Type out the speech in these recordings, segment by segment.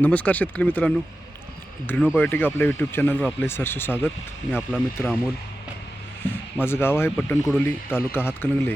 नमस्कार शेतकरी मित्रांनो. ग्रिनोबायोटिक आपल्या यूट्यूब चॅनलवर आपले सरसे स्वागत. मी आपला मित्र अमोल. माझं गाव आहे पट्टणकोडोली तालुका हातकणंगले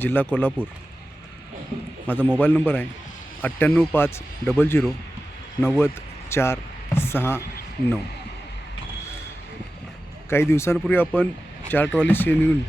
जिल्हा कोल्हापूर. माझा मोबाईल नंबर आहे अठ्ठ्याण्णव पाच डबल झिरो नव्वद चार सहा नऊ. काही दिवसांपूर्वी आपण चार ट्रॉली नेऊन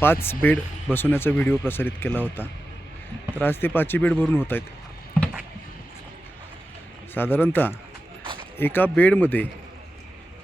पाच बेड बसवण्याचा व्हिडिओ प्रसारित केला होता. तर आज ते पाचही बेड भरून होत आहेत. साधारणतः एका बेडमध्ये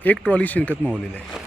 एक ट्रॉली शेणखत मावलेलं आहे.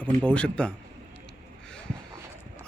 आपण पाहू शकता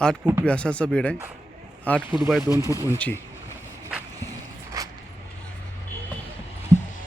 आठ फूट व्यासाचा बेड आहे आठ फूट बाय दोन फूट उंची.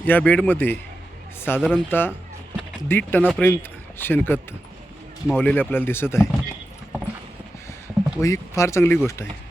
या बेडमध्ये साधारणतः दीड टनापर्यंत शेणखत मावलेले आपल्याला दिसत आहे. व ही फार चांगली गोष्ट आहे.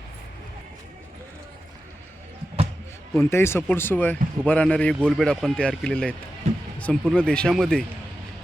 कोणत्याही सपोर्टशिवाय उभा राहणारे हे गोल बेड आपण तयार केलेले आहेत. संपूर्ण देशामध्ये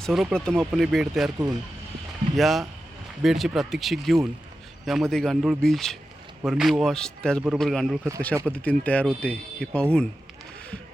सर्वप्रथम आपण हे बेड तयार करून या बेडचे प्रात्यक्षिक घेऊन यामध्ये गांडूळ बीज वर्मी वॉश त्याचबरोबर गांडूळ खत कशा पद्धतीने तयार होते हे पाहून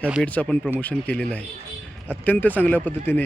या बेडचं आपण प्रमोशन केलेलं आहे. अत्यंत चांगल्या पद्धतीने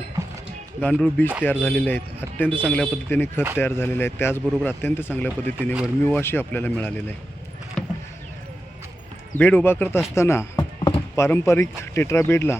गांडूळ बीज तयार झालेले आहेत. अत्यंत चांगल्या पद्धतीने खत तयार झालेले आहेत. त्याचबरोबर अत्यंत चांगल्या पद्धतीने वर्मी वॉशही आपल्याला मिळालेलं आहे. बेड उभा करत असताना पारंपरिक टेट्रा बेडला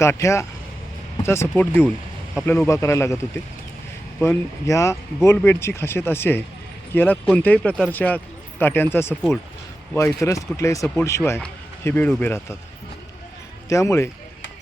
काठ्याचा सपोर्ट देऊन आपल्याला उभा करायला लागत होते. पण ह्या गोल बेडची खासियत अशी आहे की याला कोणत्याही प्रकारच्या काट्यांचा सपोर्ट वा इतरच कुठल्याही सपोर्टशिवाय हे बेड उभे राहतात. त्यामुळे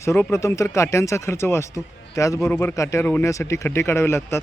सर्वप्रथम तर काट्यांचा खर्च वाचतो. त्याचबरोबर काट्या रोवण्यासाठी खड्डे काढावे लागतात.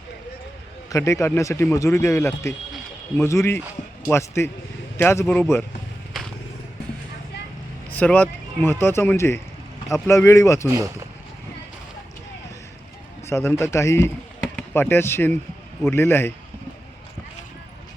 खड्डे काढण्यासाठी मजुरी द्यावी लागते. मजुरी वाचते. त्याचबरोबर सर्वात महत्त्वाचं म्हणजे आपला वेळही वाचून जातो. साधारणतः काही पाट्यात शेण उरलेले आहे.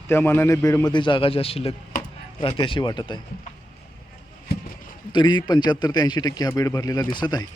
त्या मानाने बेडमध्ये जागा जास्त शिल्लक राहते अशी वाटत आहे. तरी पंच्याहत्तर ते ऐंशी टक्के हा बेड भरलेला दिसत आहे.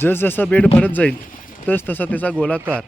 जसजसा बेड भरत जाईल तस तसा त्याचा गोलाकार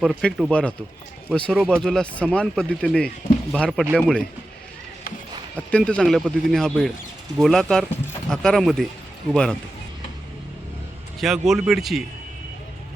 परफेक्ट उभा राहतो व सर्व बाजूला समान पद्धतीने भार पडल्यामुळे अत्यंत चांगल्या पद्धतीने हा बेड गोलाकार आकारामध्ये उभा राहतो. ह्या गोल बेडची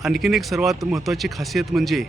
आणखीन एक सर्वात महत्त्वाची खासियत म्हणजे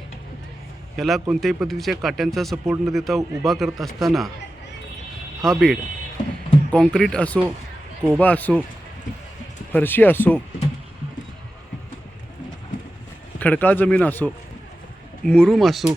याला कोणत्याही पद्धतीच्या काट्यांचा सपोर्ट न देता उभा करत असताना हा बेड कॉन्क्रीट असो कोबा असो फरशी असो खडकाळ जमीन असो मुरुम असो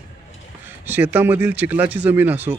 शेतामधील चिखलाची जमीन असो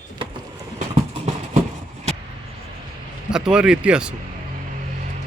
अथवा रेती असो.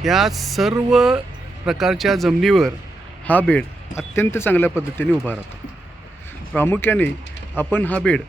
या सर्व प्रकारच्या जमिनीवर हा बेड अत्यंत चांगल्या पद्धतीने उभा राहतो. प्रामुख्याने आपण हा बेड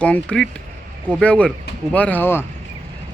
कॉन्क्रीट कोब्यावर उभा राहावा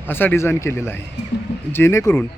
असा डिझाईन केलेला आहे. जेणेकरून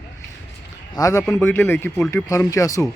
आज आपण बघितलेलं आहे की पोल्ट्री फार्मचे असो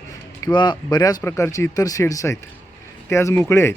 किंवा बऱ्याच प्रकारची इतर शेड्स आहेत ते आज मोकळे आहेत.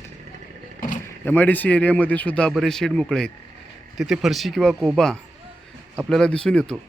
एम आय डी सी एरियामध्ये सुद्धा बरेच शेड मोकळे आहेत. तिथे फरशी किंवा कोबा आपल्याला दिसून येतो.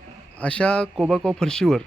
अशा कोबाको फरशीवर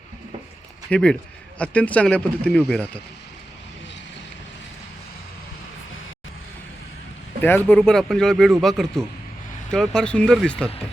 हे बेड अत्यंत चांगल्या पद्धतीने उभे राहतात. त्याचबरोबर आपण जेव्हा बेड उभा करतो तेव्हा फार सुंदर दिसतात ते.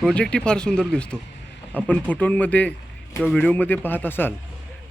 प्रोजेक्टही फार सुंदर दिसतो. आपण फोटोंमध्ये किंवा व्हिडिओमध्ये पाहत असाल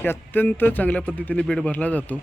की अत्यंत चांगल्या पद्धतीने बेड भरला जातो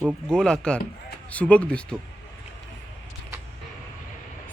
व गोल आकार सुबक दिसतो.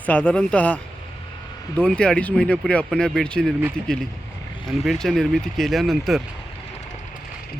साधारणत दोन ते अडीच महिन्यापूर्वी आपण या बेडची निर्मिती केली. आणि बेडच्या निर्मिती केल्यानंतर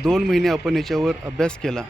दोन महिने आपण याच्यावर अभ्यास केला.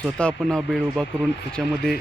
स्वतः आपण हा बेड उभा करून याच्यामध्ये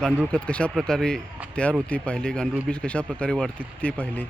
गांडूळ खत कशा प्रकारे तयार होते पाहिले गांडूळ बीज कशाप्रकारे वाढते ते पाहिले.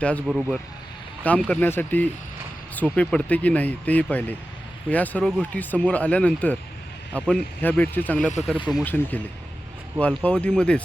त्याचबरोबर काम करण्यासाठी सोपे पडते की नाही तेही पाहिले. या सर्व गोष्टी समोर आल्यानंतर आपण ह्या बेडचे चांगल्या प्रकारे प्रमोशन केले. व अल्पावधीमध्येच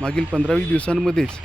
मागील पंधरावीस दिवसांमध्येच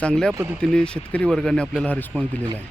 चांगल्या पद्धतीने शेतकरी वर्गाने आपल्याला हा रिस्पॉन्स दिलेला आहे.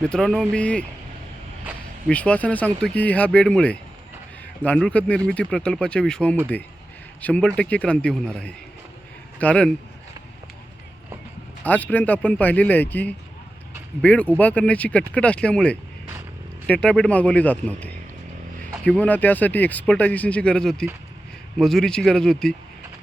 मित्रांनो मी विश्वासाने सांगतो की ह्या बेडमुळे गांडूळ खत निर्मिती प्रकल्पाच्या विश्वामध्ये शंभर टक्के क्रांती होणार आहे. कारण आजपर्यंत आपण पाहिलेलं आहे की बेड उभा करण्याची कटकट असल्यामुळे टेट्रा बेड मागवले जात नव्हते. किंवा त्यासाठी एक्सपर्टायझेशनची गरज होती मजुरीची गरज होती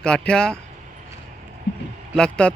काठ्या लागतात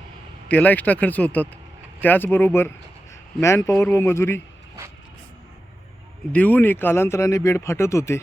त्याला एक्स्ट्रा खर्च होतात. त्याचबरोबर मॅनपॉवर व मजुरी देऊनही कालांतराने बेड फाटत होते.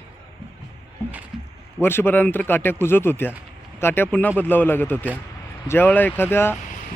वर्षभरानंतर काट्या कुजत होत्या. काट्या पुन्हा बदलाव्या लागत होत्या. ज्यावेळेला एखाद्या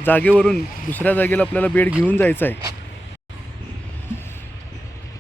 जागेवरून दुसऱ्या जागेला आपल्याला बेड घेऊन जायचं आहे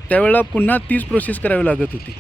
त्यावेळेला पुन्हा तीच प्रोसेस करावी लागत होती.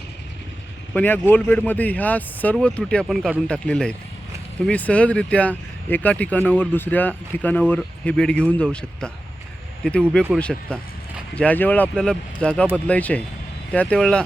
पण या गोल बेडमध्ये ह्या सर्व त्रुटी आपण काढून टाकलेल्या आहेत. तुम्ही सहजरित्या एका ठिकाणावर दुसऱ्या ठिकाणावर हे बेड घेऊन जाऊ शकता. तिथे उभे करू शकता. ज्या ज्या वेळेला आपल्याला जागा बदलायची आहे त्या त्यावेळेला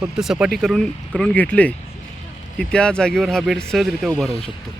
फक्त सपाटी करून करून घेतले की त्या जागेवर हा बेड सहजरित्या उभा राहू शकतो.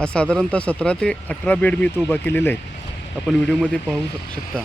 आज साधारणतः सतरा ते अठरा बेड मी इथं उभा केलेले आहेत. आपण व्हिडिओमध्ये पाहू शकता.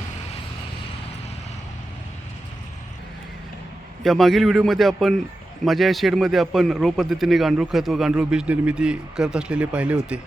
या मागील व्हिडिओमध्ये आपण माझ्या या शेडमध्ये आपण रो पद्धतीने गांडूळ खत व गांडूळ बीज निर्मिती करत असलेले पाहिले होते.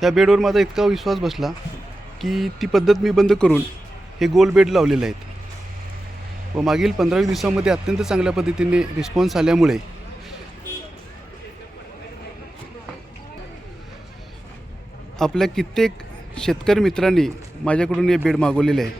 त्या बेडवर माझा इतका विश्वास बसला की ती पद्धत मी बंद करून हे गोल बेड लावलेले आहेत. व मागील पंधरावी दिवसामध्ये अत्यंत चांगल्या पद्धतीने रिस्पॉन्स आल्यामुळे आपल्या कित्येक शेतकरी मित्रांनी माझ्याकडून हे बेड मागवलेले आहे.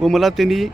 व मला त्यांनी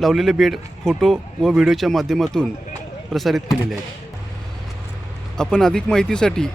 लावलेले बेड फोटो व व्हिडिओच्या माध्यमातून प्रसारित केलेले आहेत. आपण अधिक माहितीसाठी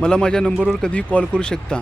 मला माझ्या नंबरवर कधीही कॉल करू शकता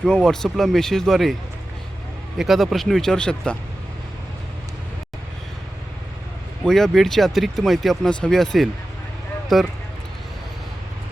किंवा व्हॉट्सअपला मेसेजद्वारे एखादा प्रश्न विचारू शकता व या बेडची अतिरिक्त माहिती आपणास हवी असेल तर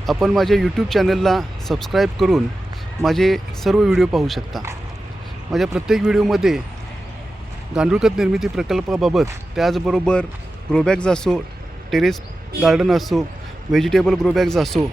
आपण माझ्या यूट्यूब चॅनलला सबस्क्राईब करून माझे सर्व व्हिडिओ पाहू शकता. माझ्या प्रत्येक व्हिडिओमध्ये गांडूळखत निर्मिती प्रकल्पाबाबत त्याचबरोबर ग्रोबॅग्ज असो टेरेस गार्डन असो व्हेजिटेबल ग्रोबॅग्ज असो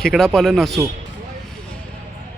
खेकडा पालन असो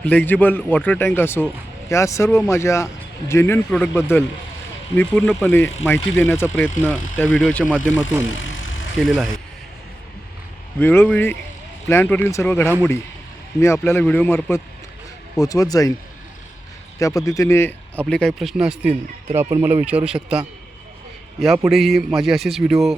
फ्लेक्झिबल वॉटर टँक असो या सर्व माझ्या जेन्युन प्रोडक्टबद्दल मी पूर्णपणे माहिती देण्याचा प्रयत्न त्या व्हिडिओच्या माध्यमातून केलेला आहे. वेळोवेळी प्लॅन्टवरील सर्व घडामोडी मी आपल्याला व्हिडिओमार्फत पोचवत जाईन. त्या पद्धतीने आपले काही प्रश्न असतील तर आपण मला विचारू शकता. यापुढेही माझे असेच व्हिडिओ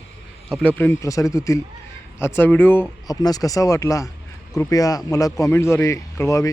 आपल्यापर्यंत प्रसारित होतील. आजचा व्हिडिओ आपणास कसा वाटला? कृपया मला कॉमेंटद्वारे कळवावे.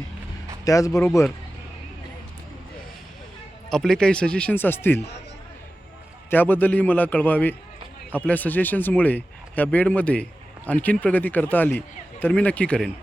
त्याचबरोबर आपले काही सजेशन्स असतील त्याबद्दलही मला कळवावे. आपल्या सजेशन्समुळे ह्या बेडमध्ये आणखीन प्रगती करता आली तर मी नक्की करेन.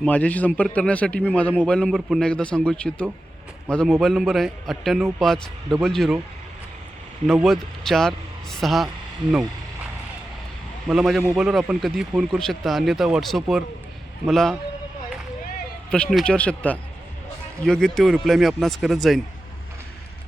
माझ्याशी संपर्क करण्यासाठी मी माझा मोबाईल नंबर पुन्हा एकदा सांगू इच्छितो. माझा मोबाईल नंबर आहे अठ्ठ्याण्णव पाच डबल झिरो नव्वद चार सहा नऊ. मला माझ्या मोबाईलवर आपण कधीही फोन करू शकता अन्यथा व्हॉट्सअपवर मला प्रश्न विचारू शकता. योग्य तो रिप्लाय मी आपणास करत जाईन.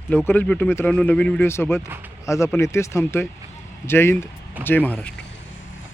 लवकरच भेटू मित्रांनो नवीन व्हिडिओसोबत आज आपण येथेच थांबतो आहे जय हिंद जय महाराष्ट्र.